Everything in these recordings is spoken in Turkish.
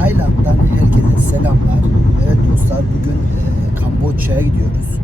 Tayland'dan herkese selamlar. Evet dostlar bugün e, Kamboçya'ya gidiyoruz.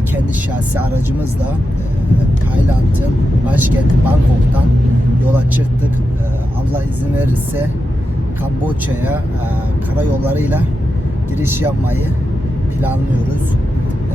E, kendi şahsi aracımızla e, Tayland'ın başkenti Bangkok'tan yola çıktık. E, Allah izin verirse Kamboçya'ya e, karayollarıyla giriş yapmayı planlıyoruz.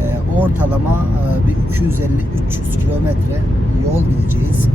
E, ortalama e, bir 250-300 kilometre yol gideceğiz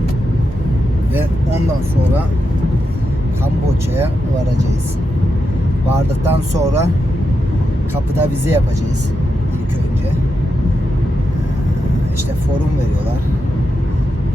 ve ondan sonra Kamboçya'ya varacağız. Vardıktan sonra kapıda vize yapacağız ilk önce. Ee, İşte forum veriyorlar.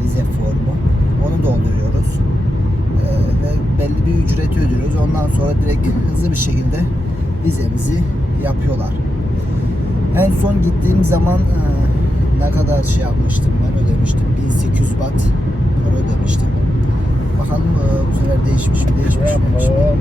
Vize formu. Onu dolduruyoruz. Ee, Ve belli bir ücreti ödüyoruz. Ondan sonra direkt hızlı bir şekilde vizemizi yapıyorlar. En son gittiğim zaman e, ne kadar şey yapmıştım ben ödemiştim. 1800 baht para ödemiştim. Bakalım e, bu sefer değişmiş mi değişmiş mi? Şimdi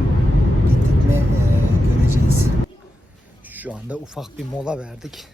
gittik mi e, göreceğiz. Şu anda ufak bir mola verdik.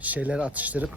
Şeyler atıştırıp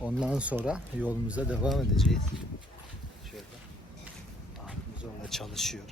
ondan sonra yolumuza devam edeceğiz. Şöyle. Abimiz orada çalışıyor.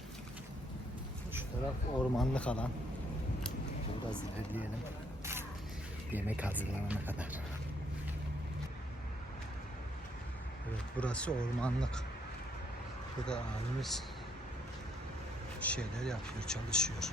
Şu taraf ormanlık alan. Biraz ilerleyelim. Yemek hazırlanana kadar. Evet burası ormanlık. Burada abimiz şeyler yapıyor, çalışıyor.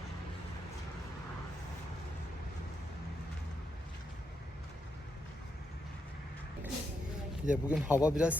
Bir de bugün hava biraz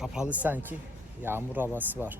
kapalı sanki. Yağmur havası var.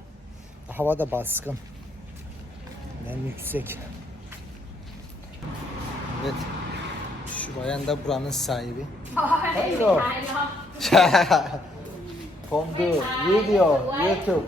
Hava da baskın. Nem yüksek. Evet. Şu bayan da buranın sahibi. Hello. The video, YouTube.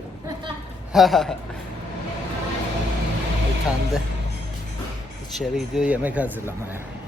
Utandı. İçeri gidiyor yemek hazırlamaya.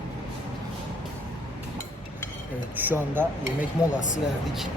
Evet şu anda yemek molası verdik.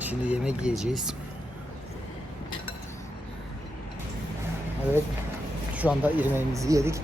Şimdi yemek yiyeceğiz. Evet şu anda yemeğimizi yedik.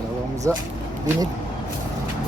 Arabamıza binip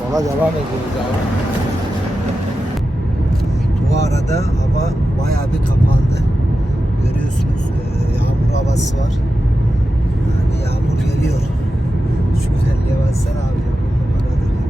yola devam ediyoruz abi. Bu arada hava bayağı bir kapandı. Görüyorsunuz e, yağmur havası var. Yani yağmur geliyor. Şu güzelliğe baksana abi. ya, on numaradır ya.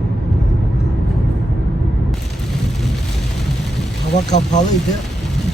Hava kapalıydı.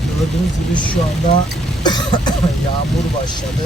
Gördüğünüz gibi şu anda yağmur başladı.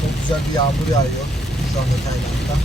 Çok güzel bir yağmur yağıyor şu anda Tayland'da.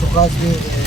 Çok az bir e,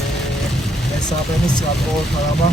mesafemiz var ortalama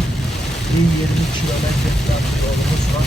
bir 20 kilometre falan bir yolumuz var.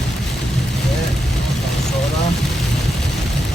Ve ondan sonra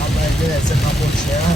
Allah izin verirse Kamboçya'ya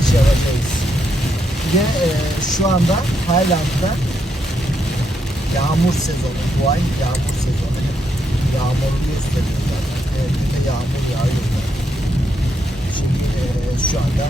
iş yapacağız. Bir de e, şu anda Tayland'da yağmur sezonu bu ay yağmur sezonu. Yağmurlu gösteriyor zaten. Evet, bir de yağmur yağıyor. Şimdi e, şu anda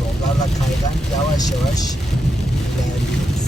yollarla kaygan yavaş yavaş ilerliyoruz.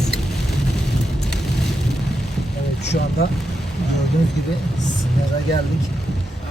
Evet şu anda gördüğünüz gibi sınıra geldik.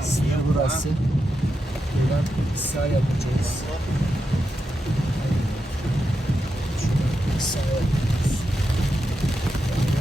Sınır burası. Buradan sağ yapacağız. Şuradan sağ yapıyoruz.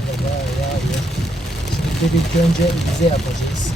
Yağmur da bayağı yağıyor. Şimdi de ilk önce vize yapacağız.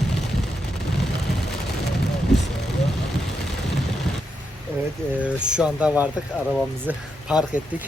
Evet e, şu anda vardık arabamızı park ettik.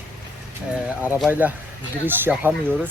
E, arabayla giriş yapamıyoruz.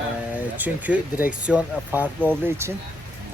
E, çünkü direksiyon farklı olduğu için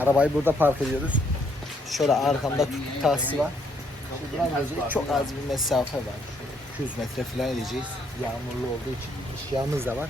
arabayı burada park ediyoruz. Şöyle arkamda tutuk tahsi var. Buradan gideceğiz. Çok az bir mesafe var. Şöyle 200 metre falan gideceğiz. Yağmurlu olduğu için eşyamız da var.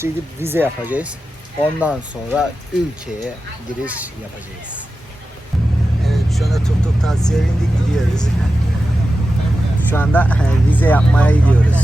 Şimdi vize yapacağız. Ondan sonra ülkeye giriş yapacağız. Evet şu anda tuk tuk taksiye bindik gidiyoruz. Şu anda e, vize yapmaya gidiyoruz.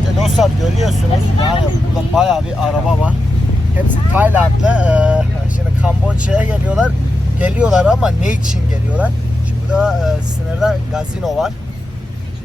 İşte dostlar görüyorsunuz yani burada bayağı bir araba var. Hepsi Taylandlı. Ee, şimdi Kamboçya'ya geliyorlar. Geliyorlar ama ne için geliyorlar? Şimdi burada e, sınırda gazino var.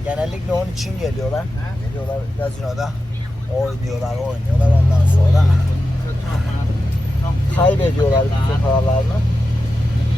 Genellikle onun için geliyorlar. Geliyorlar gazinoda oynuyorlar, oynuyorlar. Ondan sonra kaybediyorlar bütün paralarını.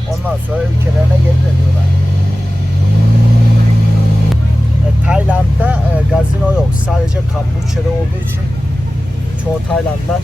Ondan sonra ülkelerine geri dönüyorlar. E, Tayland'da e, gazino yok. Sadece Kamboçya'da olduğu için çoğu Taylandlar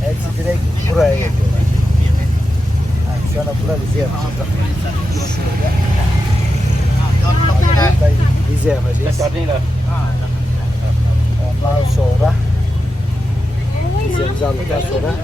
hepsi direkt buraya geliyorlar. Yani Şu anda burada vize yapacağız. Şöyle. Burada vize yapacağız. Ondan sonra vizemizi aldıktan sonra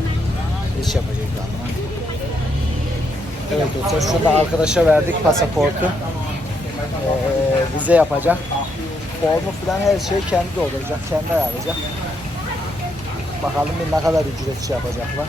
iş yapacağız ama. Evet dostlar şurada arkadaşa verdik pasaportu. Ee, vize yapacak. Formu falan her şey kendi dolduracak, kendi ayarlayacak. Bakalım bir ne kadar ücret şey yapacaklar.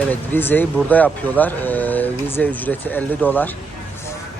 Evet vizeyi burada yapıyorlar. Ee, vize ücreti 50 dolar.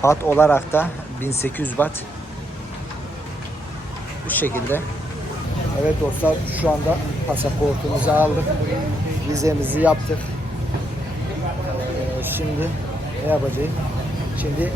Bat olarak da 1800 bat. Bu şekilde. Evet dostlar şu anda pasaportumuzu aldık. Vizemizi yaptık. Ee, şimdi ne yapacağız? Şimdi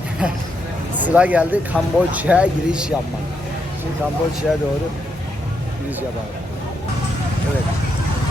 sıra geldi Kamboçya'ya giriş yapmak. Şimdi Kamboçya'ya doğru giriş yapalım. Evet.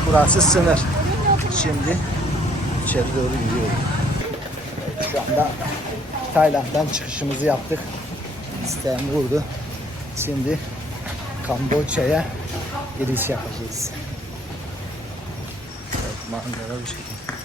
Burası sınır. Şimdi içeri doğru gidiyoruz. Evet, şu anda Tayland'dan çıkışımızı yaptık. İsteyen vurdu. Şimdi Kamboçya'ya giriş yapacağız. Evet, manzara bu şekilde.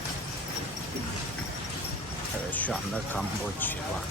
Evet şu anda Kamboçya var.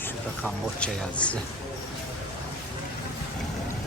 Şurada Kamboçya yazısı.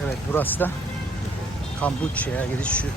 Evet burası da Kamboçya'ya gidiş şu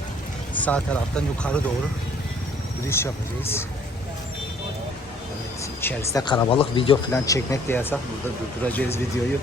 sağ taraftan yukarı doğru giriş yapacağız. Evet içerisinde karabalık video falan çekmek de yasak. Burada durduracağız videoyu.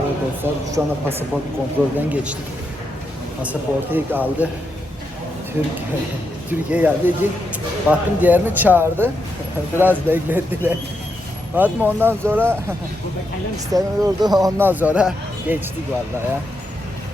Evet dostlar şu anda pasaport kontrolden geçtik. Pasaportu ilk aldı. Türkiye, Türkiye geldi ki baktım diğerini çağırdı. Biraz beklettiler. Fatma ondan sonra istemiyordu. Ondan sonra geçtik vallahi ya.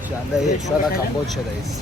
Şu anda iyi. Şu anda Kamboçya'dayız.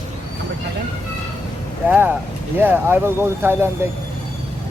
Yeah, yeah, I will go to Thailand back.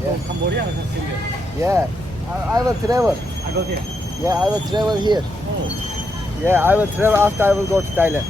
Yeah, Cambodia or Syria? yeah. I, I will travel. I go here. Yeah, I will travel here. Yeah, I will travel after I will go to Thailand.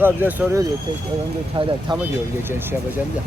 Ulan bize soruyor diyor, tek önce Tayland tamı diyor geçen şey yapacağım diye.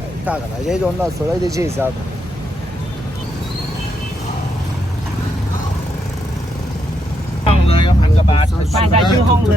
Yani, takılacağız ondan sonra gideceğiz abi.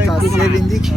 Taksiye bindik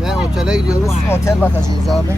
ve otele gidiyoruz. Otel bakacağız abi.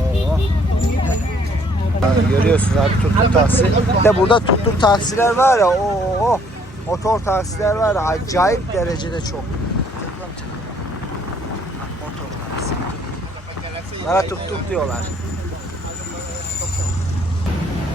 Oo. Abi görüyorsunuz abi tuttuk taksi. Bir de burada tuttuk taksiler var ya o o motor taksiler var ya acayip derecede çok. Motor taksi. Bana tuttuk diyorlar.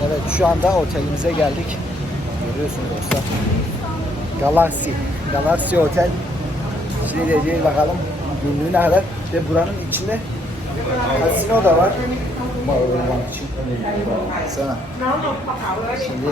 Evet şu anda otelimize geldik. Görüyorsunuz dostlar. Galaxy. Galaxy Otel. Şimdi gideceğiz bakalım günlüğü ne kadar. İşte buranın içinde kasino da var. Bağırmak için. Sana. Şimdi.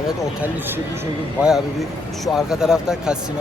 Evet otelin içi şekilde bayağı bir büyük. Şu arka tarafta kasino.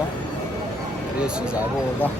Görüyorsunuz abi orada.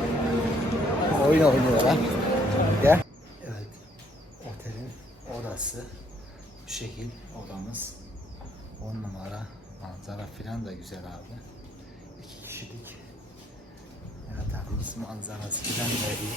Oyun oynuyorlar. Gel. Evet. Otelin odası. Bu şekil odamız. 10 numara. Manzara filan da güzel abi. İki kişilik. Yatağımız manzarası filan da iyi.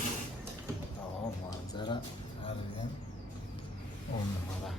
Tamam manzara harbiden 10 numara.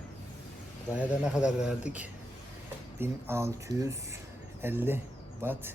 Buraya da ne kadar verdik? 1650 watt.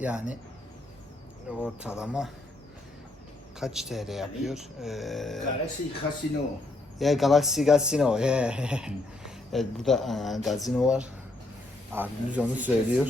Yani ortalama kaç TL yapıyor? Ee, Galaxy Casino. ya Galaxy Casino. Yeah. evet burada e, gazino var. Abimiz onu söylüyor.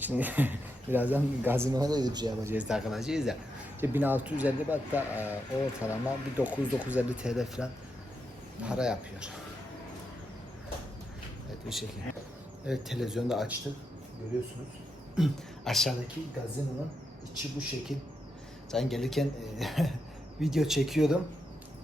Şimdi birazdan gazinoya da şey yapacağız, takılacağız ya. İşte 1650 hatta e, ortalama bir 9 950 TL falan para yapıyor. Evet bir şekilde. Evet televizyonda açtım. Görüyorsunuz. Aşağıdaki gazinonun içi bu şekil. Ben gelirken e, video çekiyordum.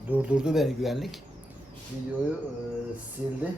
Durdurdu beni güvenlik. Videoyu e, sildi.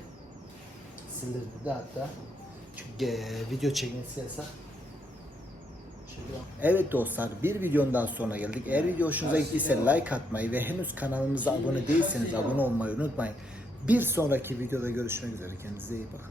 Sildirdi hatta. Çünkü e, video çekmesi yasak. Evet dostlar bir videonun daha sonra geldik. Eğer video hoşunuza gittiyse like atmayı ve henüz kanalımıza abone değilseniz abone olmayı unutmayın. Bir sonraki videoda görüşmek üzere. Kendinize iyi bakın.